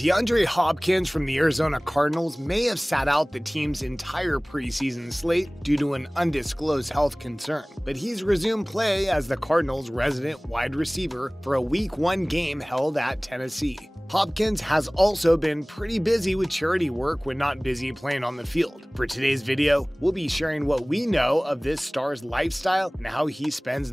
DeAndre Hopkins from the Arizona Cardinals may have sat out the team's entire preseason slate due to an undisclosed health concern, but he's resumed play as the Cardinals' resident wide receiver for a Week 1 game held at Tennessee. Hopkins has also been pretty busy with charity work when not busy playing on the field. For today's video, we'll be sharing what we know of this star's lifestyle and how he spends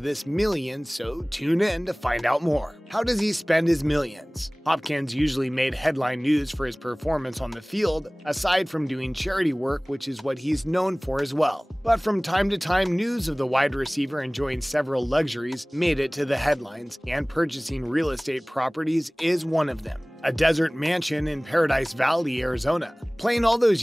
this million, so tune in to find out more. How does he spend his millions? Hopkins usually made headline news for his performance on the field, aside from doing charity work, which is what he's known for as well. But from time to time, news of the wide receiver enjoying several luxuries made it to the headlines, and purchasing real estate properties is one of them a desert mansion in Paradise Valley, Arizona. Playing all those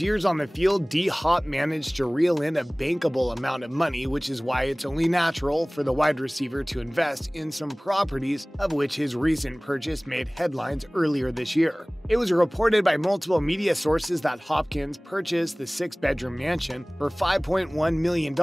years on the field, D Hop managed to reel in a bankable amount of money, which is why it's only natural for the wide receiver to invest in some properties, of which his recent purchase made headlines earlier this year. It was reported by multiple media sources that Hopkins purchased the six bedroom mansion for $5.1 million,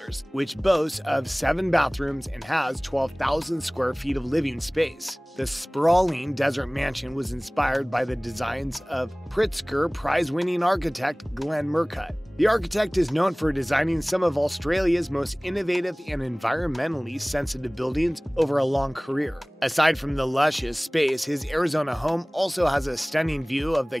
which boasts of seven bathrooms and has 12,000 square feet of living space. The sprawling desert mansion was inspired by the designs of Pritzker prize winning architect Glenn Murcutt. The architect is known for designing some of Australia's most innovative and environmentally sensitive buildings over a long career. Aside from the luscious space, his Arizona home also has a stunning view of the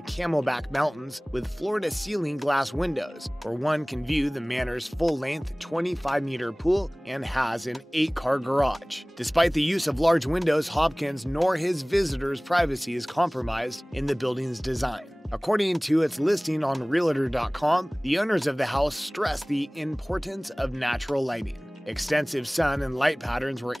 Camelback Mountains with floor to ceiling glass windows, where one can view the manor's full length 25 meter pool and has an 8 car garage. Despite the use of large windows, Hopkins nor his visitors' privacy is compromised in the building's design. According to its listing on Realtor.com, the owners of the house stress the importance of natural lighting. Extensive sun and light patterns were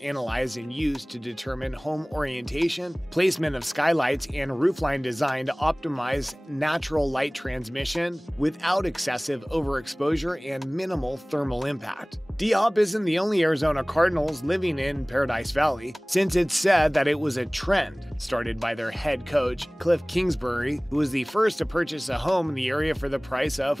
analyzed and used to determine home orientation, placement of skylights, and roofline design to optimize natural light transmission without excessive overexposure and minimal thermal impact. D Hop isn't the only Arizona Cardinals living in Paradise Valley, since it's said that it was a trend started by their head coach, Kliff Kingsbury, who was the first to purchase a home in the area for the price of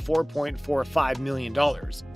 $4.45 million.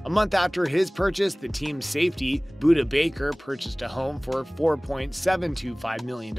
A month after his purchase, the team's safety, Budda Baker, purchased a home for $4.725 million.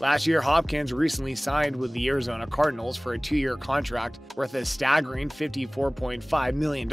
Last year, Hopkins recently signed with the Arizona Cardinals for a two year contract worth a staggering $54.5 million.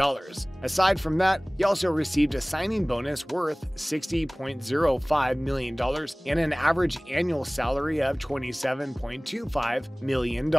Aside from that, he also received a signing bonus worth $60.05 million and an average annual salary of $27.25 million,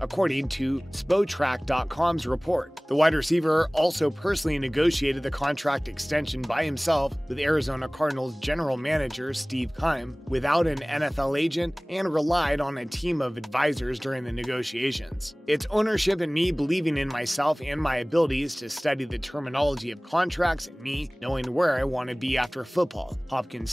according to Spotrac.com's report. The wide receiver also personally negotiated the contract extension by himself with Arizona Cardinals general manager Steve Keim without an NFL agent and relied on a team of advisors during the negotiations. It's ownership and me believing in myself and my abilities to study the terminology of contracts and me knowing where I want to be after football, Hopkins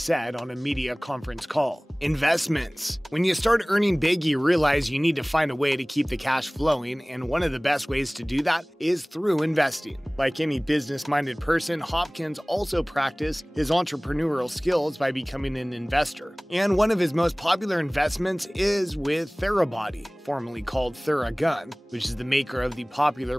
said on a media conference call. Investments. When you start earning big, you realize you need to find a way to keep the cash flowing, and one of the best ways to do that is through investing. Like any business minded person, Hopkins also practiced his entrepreneurial skills by becoming an investor. And one of his most popular investments is with Therabody, formerly called Theragun, which is the maker of the popular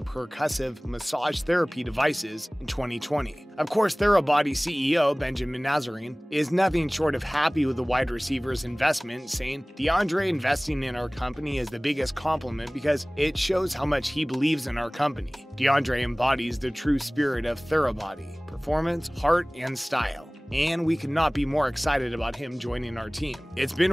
percussive massage therapy devices in 2020. Of course, Therabody CEO Benjamin Nazarian is nothing short of happy with the wide receiver's investment, saying, DeAndre investing in our company is the biggest compliment because it shows how much he believes in our company. DeAndre embodies the true spirit of Therabody performance, heart, and style and we could not be more excited about him joining our team. It's been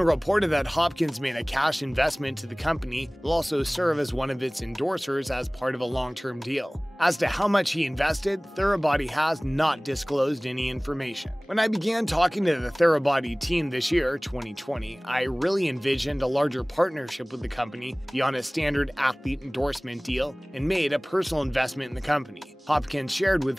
reported that Hopkins made a cash investment to the company, will also serve as one of its endorsers as part of a long term deal. As to how much he invested, Therabody has not disclosed any information. When I began talking to the Therabody team this year, 2020, I really envisioned a larger partnership with the company beyond a standard athlete endorsement deal and made a personal investment in the company. Hopkins shared with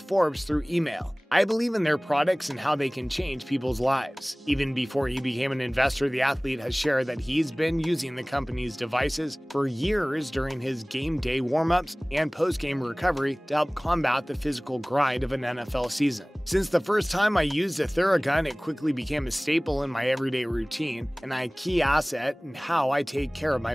Forbes through email. I believe in their products and how they can change people's lives. Even before he became an investor, the athlete has shared that he's been using the company's devices for years during his game day warm ups and post game recovery to help combat the physical grind of an NFL season. Since the first time I used a Theragun, it quickly became a staple in my everyday routine and a key asset in how I take care of my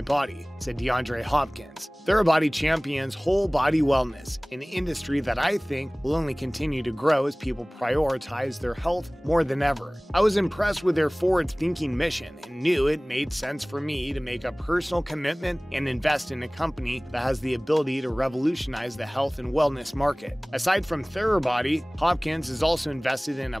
body, said DeAndre Hopkins. Therabody champions whole body wellness, an industry that I think will only continue to grow as people prioritize their health more than ever. I was impressed with their forward thinking mission and knew it made sense for me to make a personal commitment and invest in a company that has the ability to revolutionize the health and wellness market. Aside from Therabody, Hopkins is also invested in a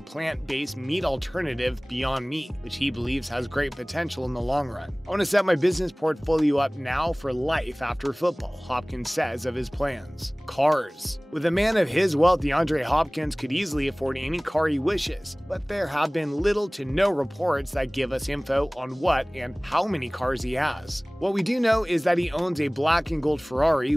plant based meat alternative, Beyond Meat, which he believes has great potential in the long run. I want to set my business portfolio up now for life after football, Hopkins says of his plans. Cars. With a man of his wealth, DeAndre Hopkins could easily afford any car he wishes, but there have been little to no reports that give us info on what and how many cars he has. What we do know is that he owns a black and gold Ferrari,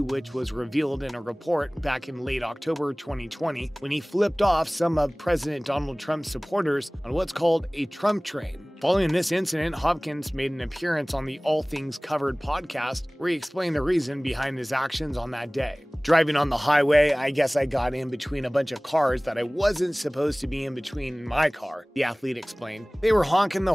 which was revealed in a report back in late October 2020 when he flipped off some of President Donald Trump's supporters on what's called a Trump train. Following this incident, Hopkins made an appearance on the All Things Covered podcast where he explained the reason behind his actions on that day. Driving on the highway, I guess I got in between a bunch of cars that I wasn't supposed to be in between my car, the athlete explained. They were honking the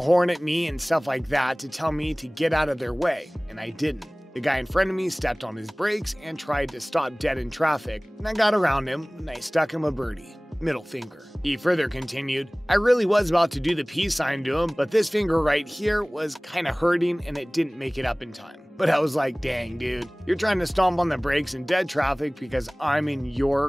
horn at me and stuff like that to tell me to get out of their way, and I didn't. The guy in front of me stepped on his brakes and tried to stop dead in traffic, and I got around him and I stuck him a birdie middle finger. He further continued, I really was about to do the peace sign to him, but this finger right here was kinda hurting and it didn't make it up in time. But I was like, dang, dude, you're trying to stomp on the brakes in dead traffic because I'm in your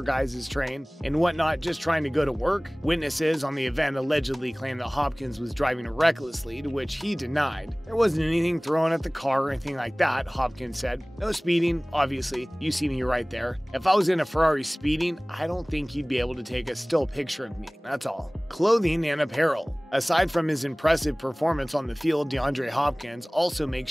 guys' train and whatnot, just trying to go to work. Witnesses on the event allegedly claimed that Hopkins was driving recklessly, to which he denied. There wasn't anything thrown at the car or anything like that, Hopkins said. No speeding, obviously. You see me right there. If I was in a Ferrari speeding, I don't think you'd be able to take a still picture of me. That's all. Clothing and apparel. Aside from his impressive performance on the field, DeAndre Hopkins also makes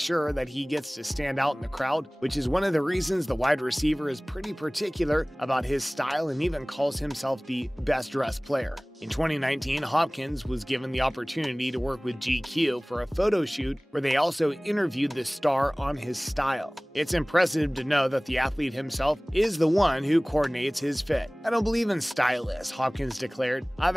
sure that he gets to stand out in the crowd, which is one of the reasons the wide receiver is pretty particular about his style and even calls himself the best dressed player. In 2019, Hopkins was given the opportunity to work with GQ for a photo shoot where they also interviewed the star on his style. It's impressive to know that the athlete himself is the one who coordinates his fit. I don't believe in stylists, Hopkins declared. I've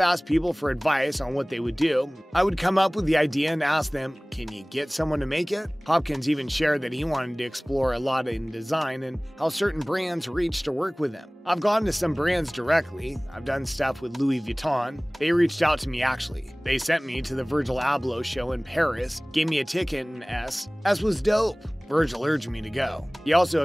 asked people for advice on what they would do. I would come up with the idea and ask them, can you get someone to make it? Hopkins even shared that he wanted to explore a lot in design and how certain brands reach to work with him. I've gone to some brands directly. I've done stuff with Louis Vuitton. They reached out to me actually. They sent me to the Virgil Abloh show in Paris, gave me a ticket and S. S was dope. Virgil urged me to go. He also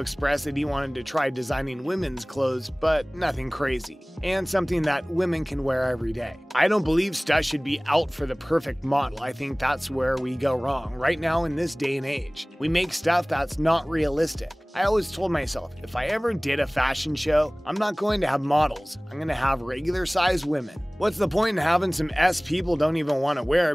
expressed that he wanted to try designing women's clothes, but nothing crazy, and something that women can wear every day. I don't believe stuff should be out for the perfect model. I think that's where we go wrong right now in this day and age. We make stuff that's not realistic. I always told myself if I ever did a fashion show, I'm not going to have models. I'm going to have regular sized women. What's the point in having some S people don't even want to wear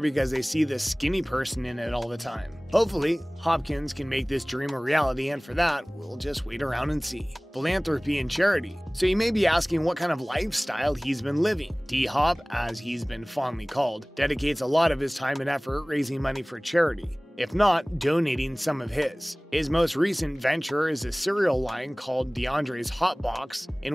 because they see this skinny person in it all the time? Hopefully, Hopkins can make this dream a reality, and for that, we'll just wait around and see. Philanthropy and charity. So you may be asking what kind of lifestyle he's been living. D Hop, as he's been fondly called, dedicates a lot of his time and effort raising money for charity if not donating some of his. His most recent venture is a cereal line called DeAndre's Hot Box, in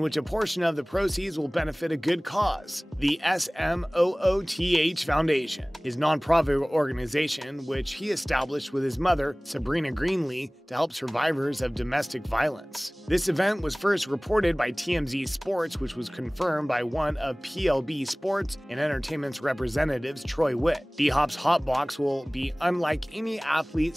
which a portion of the proceeds will benefit a good cause, the SMOOTH Foundation, his nonprofit organization, which he established with his mother, Sabrina Greenlee, to help survivors of domestic violence. This event was first reported by TMZ Sports, which was confirmed by one of PLB Sports and Entertainment's representatives, Troy Witt. D Hop's Hot Box will be unlike any athlete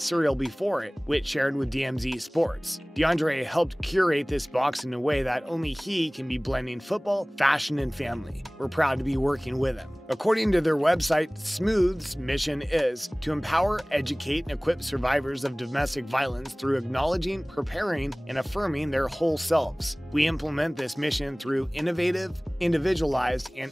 cereal before it, which shared with TMZ Sports. DeAndre helped curate this box in a way that only he can be blending football, fashion, and family. We're proud to be working with him. According to their website, Smooth's mission is to empower, educate, and equip survivors of domestic violence through acknowledging, preparing, and affirming their whole selves. We implement this mission through innovative, individualized, and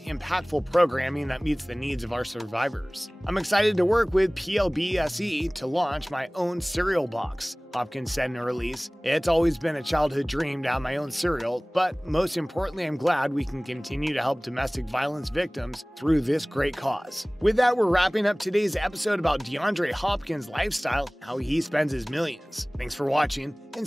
impactful programming that meets the needs of our survivors. I'm excited to work with PLBSE to launch my own cereal box. Hopkins said in a release. It's always been a childhood dream to have my own cereal, but most importantly, I'm glad we can continue to help domestic violence victims through this great cause. With that, we're wrapping up today's episode about DeAndre Hopkins' lifestyle, how he spends his millions. Thanks for watching, and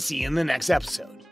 see you in the next episode.